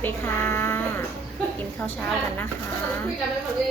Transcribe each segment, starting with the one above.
วัสดีค่ะ กินข้าวเช้ากันนะคะคุยกันไปหมดเลย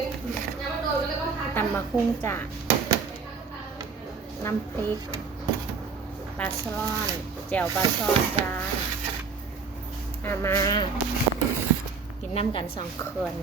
ยังไม่โดนก็เลยว่าทานตำมะคุ้งจ้ะน้ำพริกปลาซ่อนแจ่วปลาซ่อนจ้าอามา กินน้ำกันสองคน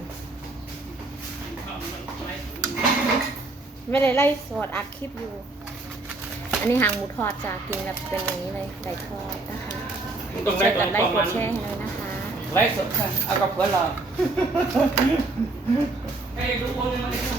ไม่ได้ไล่สดอัดคลิปอยู่ อันนี้หางหมูทอดจ้ะกินแบบเป็นอย่างนี้เลยไก่ทอดนะคะต้องช่ไล่วยตรกังนไล่ตรงกมัดนแชร์ให้เลยนะคะ ไล่สดค่ะเอากับเพื่อนเราเฮ้ยทุกคนมาเลยครับ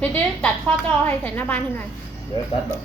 พี่ดิตัดข้อจอให้ใส่หน้าบ้านให้หน่อยเดี๋ยวตัดดอก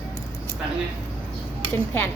ตัดยังไงเป็นแผ่น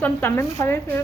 ส้มตำไม่ค่อยได้ซื้อ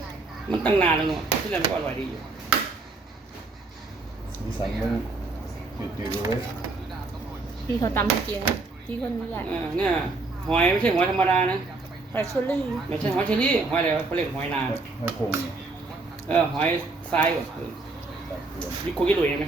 มันตั้งนานแล้วเนอะที่นั่นก็อร่อยดีอยู่สีสันมันจืดๆเลยพี่เขาตำให้กินพี่คนนี้แหละอ่าเนี่ยหอยไม่ใช่หอยธรรมดานะ หอยชุลี่ไม่ใช่หอยเชอรี่หอยอะไรวะเขาเรียกหอยนางไม่คงเนี่ยเออหอยทรายแบบตัดเปลือกยิคุกิลุยไหม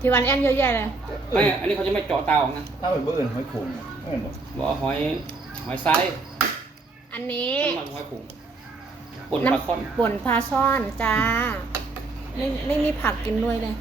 ที่วันแอนเยอะแยะเลยไม่อันนี้เขาจะไม่เจาะเตาออกนะถ้าเป็นเบอร์อื่นไม่คงไม่เห็นหรอกบอกว่าหอยหอยทรายอันนี้ น้ำมันหอยผงป่นปลาค่อนป่นปลาซ่อนจ้า ไม่ไม่มีผักกินด้วยเลย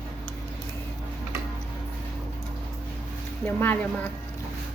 เดี๋ยวมาเดี๋ยวมา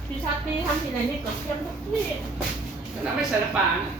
พี่ชักพี่ทำทีไรนี่กดเทียมทุกที่ น้ำไม่ใส่น้ำปลานะ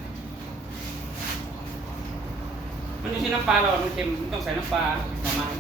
มันไม่ใช่น้ำปลาเรามันเค็มมันต้องใส่น้ำปลาประมาณ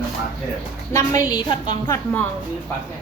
น้ำปลาเทศน้ำไม่หลีทอดกองทอดหมองนี้น้ำปลาแค่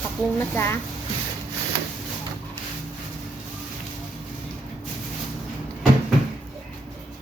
ขอบปรุงนะจ๊ะ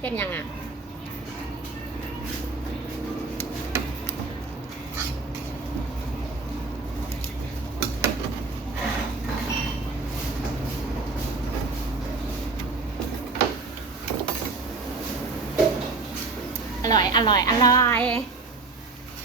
เป็นยังอะ อร่อย อร่อย อร่อย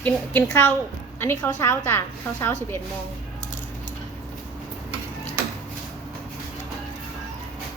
กิน กินข้าว อันนี้ข้าวเช้าจ้ะข้าวเช้าสิบเอ็ดโมง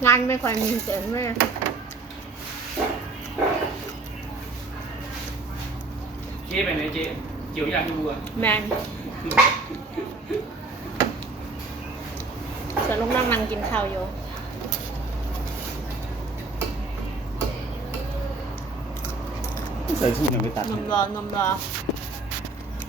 งานไม่ค่อยมีเสียงเลยเจ๊ไปไหนเจ๊เจียวอยากดูอะแมนส่วนลูกนั่งนั่งกินข้าวอยู่ ใส่สูตรยังไม่ตัดนมรอนมรอ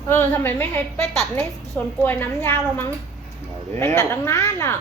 เออทำไมไม่ให้ไปตัดในสวนกล้วยน้ำยาวเรามั้งเอาไปแล้ตัดวตั้งนานอะ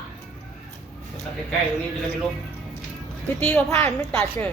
ตัดใกล้ๆตรงนี้จะได้ไม่ลบพี่ตีก็พลาดไม่ตัดเลย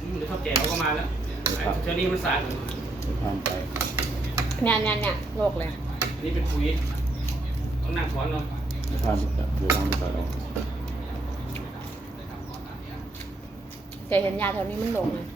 อืมเดี๋ยวเท่าแก่เขาก็มาแล้วไอ้เจ้านี่มันสารทำไปเนี่ยเนี่ยเนี่ยโลกเลยอันนี่เป็นปุ๋ยต้องนั่งถอนเนาะทำไปเดี๋ยวทำไปตัดออกแต่เห็นยาแถวนี้มันลงเลย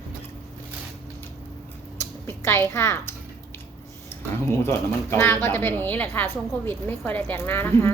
ปีกไก่ค่ะอะหมูสดน้ำมันเกาหน้าก็จะเป็นอย่างนี้แหละค่ะช่วงโควิดไม่ค่อยได้แต่งหน้านะคะ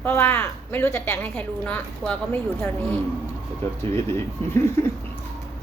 เพราะว่าไม่รู้จะแต่งให้ใครดูเนาะทัวร์ก็ไม่อยู่แถวอืนี้ มจะจบชีวิตอีก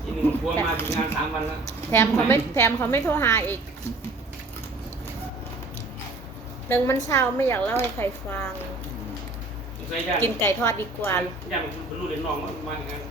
อีกหนึ่งทัวร์มาถึงงานสามวันแล้วแถมเขาไม่แถมเขาไม่โทรหาอีกเรื่องมันเช้าไม่อยากเล่าให้ใครฟังใส่ยากกินไก่ทอดดีกว่าอยากเป็นรูปเด่นน้องว่ามาอย่างนั้น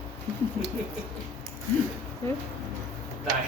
หึได้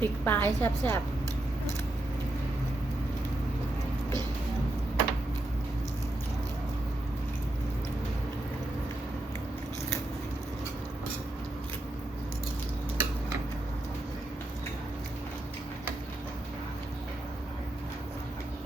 ปิกปลายแซ่บๆ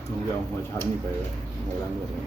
ลุงจะเอาหัวชั้นนี่ไปในร้านเลือดเลย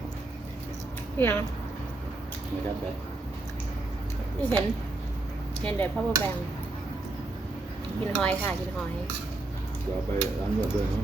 เพียงไม่ได้แบตนี่เห็น เห็นเดี๋ยวพ่อแบง กินหอยค่ะ กินหอย เดี๋ยวเอาไปร้านเลือดด้วยนะ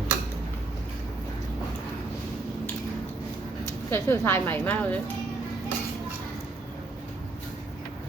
เกิดชื่อชายใหม่มากเลย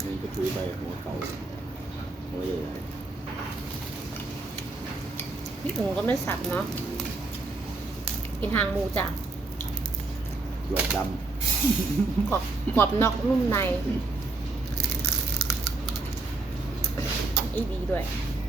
นี่ก็คุยไปหัวเก่าหัวใหญ่พี่ถุงก็ไม่สับเนาะ กินหางหมูจ้ะๆหลอดดกรอบกรอบนอกนุ่มในอีดีด้วยำ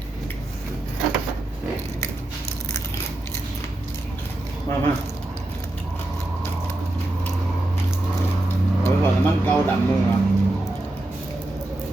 มามาเอาไปก่อนน้ำมันเกาดำมือนะ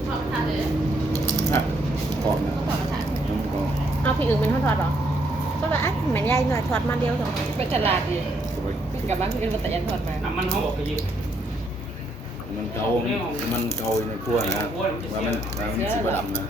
ขอบทานเลยฮะขอบนะขอบทานอน้ำก็เอาพี่อึ่งเป็นทอดๆเหรอก็แบบอะเหมือนยายหน่อยทอดมาเดียวสองคนไปตลาดดิสบายพี่กลับบ้านพี่กันมาแต่ยันถอดมา น้ำมันหอมออกไปเยอะ มันเกามันเกาในครัวนะว่ามันว่ามันสีบดำนะ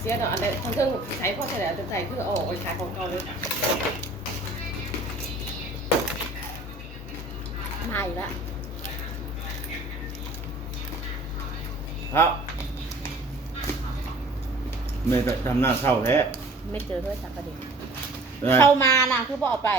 เสียเนาะอันเดียวทั้งเครื่องใช้พ่อใช้แล้วจะใส่เพื่อเอาออกไปขายของเก่าเลยมาอีกแล้วครับไม่ไปทำหน้าเศร้าแท้ไม่เจอด้วยสักประเด็นนะเข้ามาน่ะคือบอกไป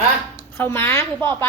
ฮะเข้ามาคือบอกไป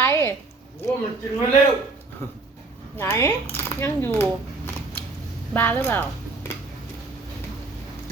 ว่ามันกินมาเร็ว ไหน ยังอยู่บ้าหรือเปล่า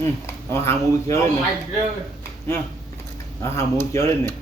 อืมเอาหางหมูไปเคี้ยวเอาเล่นใหม่เนี่ยเร็วเนี่ยเอาหางหมูเคี้ยวเล่นเนี่ย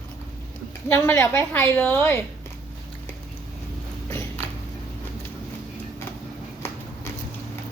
ยังไม่เหลียวไปไฮเลย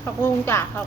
ผักบุ้งจ้ะเขา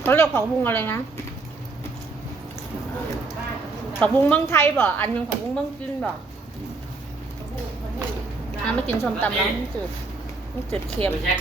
เขาเรียกผักบุ้งอะไรนะผักบุ้งเมืองไทยบ่อันหนึงผักบุ้งเมืองจีนบ่ถ้าไม่กินส้มตำแล้วมันจืดมั นจืดเค็มไปแช็ค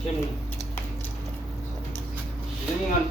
เช่นเดี๋ยวนี้เงิน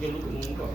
จะรู้กับมึงก่อน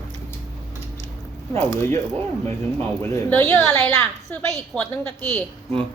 เราเหลือเยอะบ่ไม่ถึงเมาไปเลยเหลือเยอะอะไรล่ะ ซื้อไปอีกขวดนึงตะกี้ เออ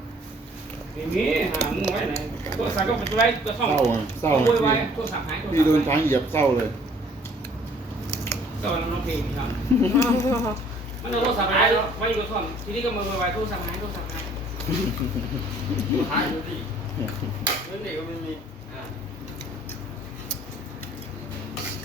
ทีนี้หามึงไว้ไหนตัวสายก็ไปไว้ตัวช่องเศร้าอะเศร้าโวยวายตัวสับหายตัวพี่โดนช้างเหยียบเศร้าเลย ก็น้องเพลงครับ มันเอาโทรศัพท์หายไว้อยู่กับช่องทีนี้ก็มาโวยวายโทรศัพท์หายโทรศัพท์หายหายอยู่ดิเงินเด็กก็ไม่มีอ่า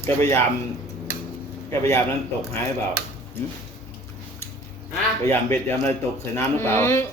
แกพยายามแกพยายามนั้นตกหายหรือเปล่าหืมฮะพยายามเบ็ดยามอะไรตกใส่น้ำหรือเปล่าอืม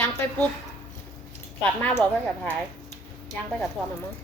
ยังไปปุ๊บ กลับมาบอกว่าจะพาย ยังไปกับทัวร์มามั้ง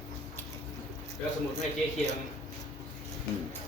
แล้วสมุดให้เจ๊เคียงอืม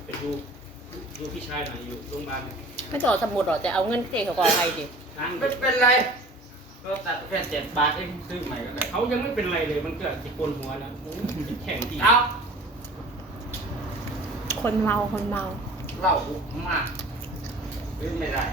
ไปดูดูพี่ชายหน่อยอยู่โรงพยาบาลไม่ต่อสมุดหรอกจะเอาเงินเจ๊เขาก่อให้ดิทางไม่เป็นไร ก็ตัดแค่เจ็ดบาทเองซื้อใหม่ก็ได้เขายังไม่เป็นไรเลยมันก็จะโกนหัวแล้วแข่งที่เอาคนเมาคนเมาเหล้าอุกมากซื้อไม่ได้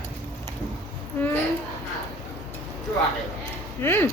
อืมชั่วเลยอืม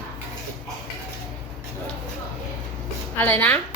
อะไรนะแค่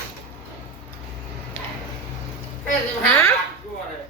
สิบห้าฮะบาทชั่วเลย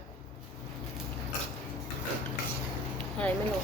อะไรไม่รู้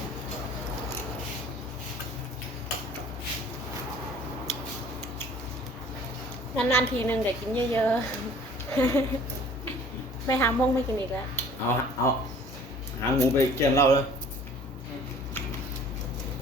นานๆทีหนึ่งเดี๋ยวกินเยอะๆไม่หาโมงไม่กินอีกแล้ว เอาเอาหางหมูไปแกนเหล้าเลย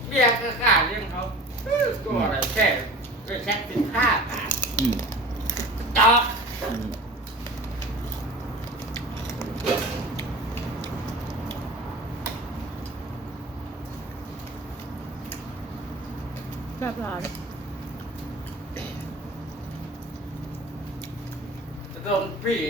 เบี้ยก็ค่าเลี้ยงเขาชั่วเลยแค่แค่แค่สิบห้าบาทอืมจอก อืม เรียบร้อย โดนพี่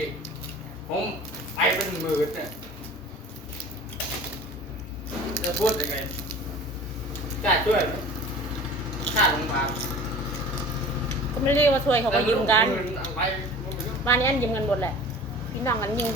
ผมไปเป็นหมื่นเนี่ยจะ พูดยังไงกล้าช่วยไหมค่าโรงพยาบาลก็ไม่เรียกว่าช่วยเขาก็ยืมกันหมื่อะไรก็ไม่รู้บ้านนี้อันยืมกันหมดแหละ พี่น้องกันยิ่ง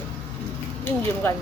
ยิ่งยืมกัน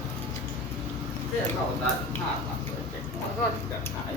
เรียกเราตัดห้าบาทเลยเจ็ดมันก็จะขาย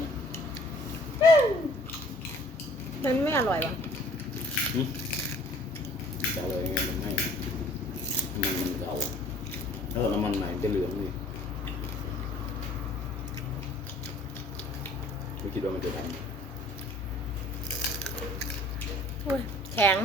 มันไม่อร่อยวะจะเอาเลยไงมันไม่มันมันเก่าถ้าเกิดน้ำมันใหม่จะเหลืองนี่ไม่ คิดว่ามันจะดโอ้ยแข็ง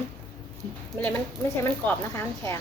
ไม่เลยมันไม่ใช่มันกรอบนะคะ มันแข็ง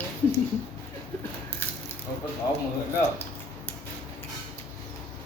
เราก็สองหมื่นแล้ว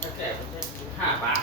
ถ้าแก่ก็แค่ห้าบาท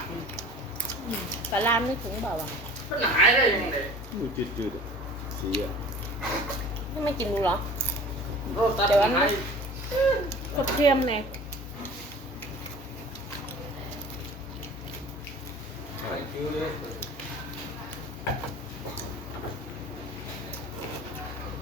ปลาล่ามนึกถึงเปล่าวะมันหายได้ยังไงำมันจืดจืดๆอะสีอะไม่ไม่กินดูเหรอเราตัดเดี๋ยวอันหายกดเทียมเลย หายคิว เลย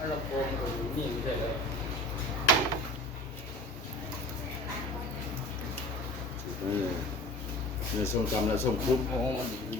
เราโกงกันอยู่นี่ไม่ใช่เลยเออในส้มตำและส้มคลุก โอ้มันดี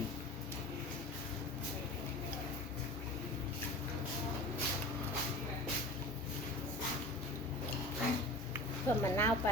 เพิ่มมันนาวไป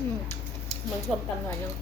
อืม มันชมกันหน่อยยัง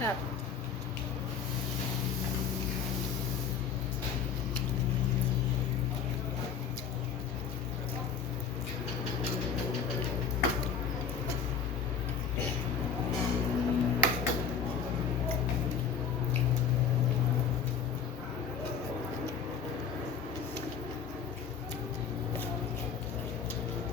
ครับ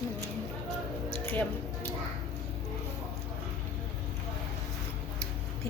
อืมเค็ม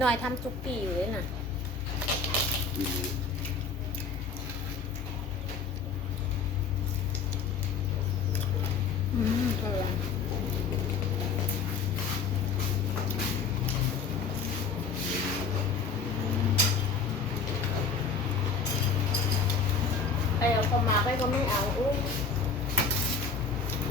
พี่อยทำซุกี้อยู่เลยน่ะอืมอร่อยไอ้เอาเข้ามาไปก็ไม่เอาอุ้ย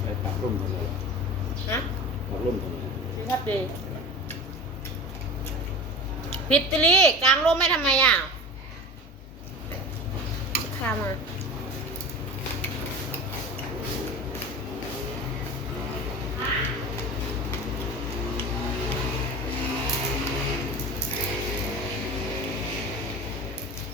ไปปักร่มทำไม ฮะ ปักร่มทำไม พี่ทับดี พิตติลี่กลางร่มไม่ทำไมอะข้ามา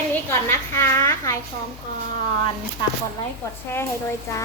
ค่นี้ก่อนนะคะ ขายของก่อน ฝากกดไลค์ กดแชร์ให้ด้วยจ้า